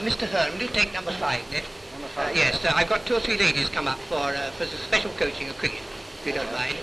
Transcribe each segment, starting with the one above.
Mr. Hearne, will you take number five there? Number Uh, five. yes, uh, I've got two or three ladies come up for uh, for some special coaching of cricket, if you don't mind.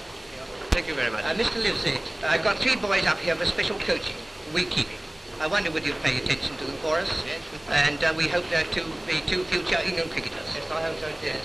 Thank you very much. Uh, Mr. Livsey, I've got three boys up here for special coaching, wicketkeeping. I wonder would you pay attention to them for us? Yes. And uh, we hope they're to be two future England cricketers. Yes, I hope so. Yes.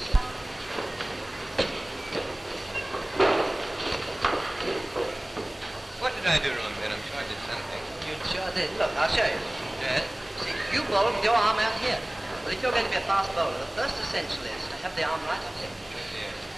What did I do wrong then? I'm sure I did something. You sure did. Look, I'll show you. Yes? See, you bowl with your arm out here. But if you're going to be a fast bowler, the first essential is to have the arm right up here.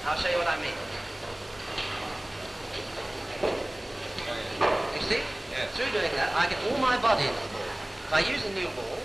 I'll show you what I mean. You see? Yes. Through doing that, I get all my body into the ball. If I use a new ball,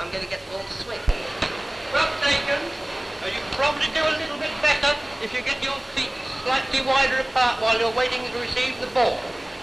I'm going to get the ball to swing. Well taken. You can probably do a little bit better if you get your feet slightly wider apart while you're waiting to receive the ball.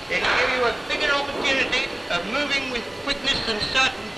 It'll give you a bigger opportunity of moving with quickness and certainty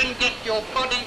can get your body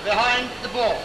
behind the ball.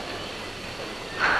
I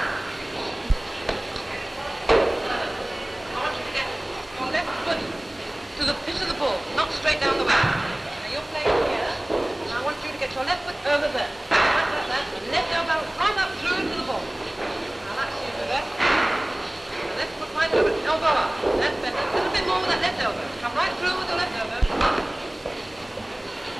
want you to get your left foot to the pitch of the ball, not straight down the wicket. Now you're playing here, and I want you to get your left foot over there. Like that, and left elbow right up through into the ball. Now that's you do that. The left foot right over, elbow up. That's better. A little bit more with that left elbow. Come right through with your left elbow.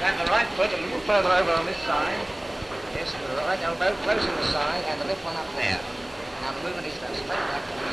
Have the right foot a little further over on this side. Yes, the right elbow close in the side and the left one up there. Now the movement is that straight back and.